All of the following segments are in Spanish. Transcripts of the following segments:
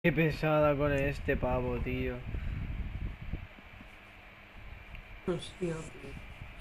Qué pesada con este pavo, tío. Hostia,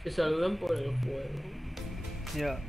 se saludan por el juego. Ya.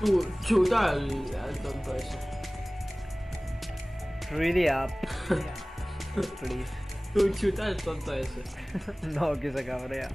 Tú, chuta al, al tonto ese. Really up. Please. Tú, chuta al tonto ese. No, que se cabrea.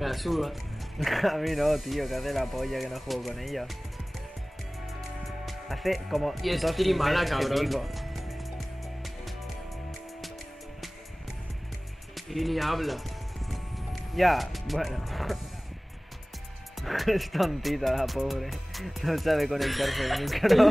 Me la suda. A mí no, tío, que hace la polla que no juego con ella. Hace como Y es dos trimala, que cabrón. Y ni habla. Ya, bueno. es tontita la pobre. No sabe conectarse al micro.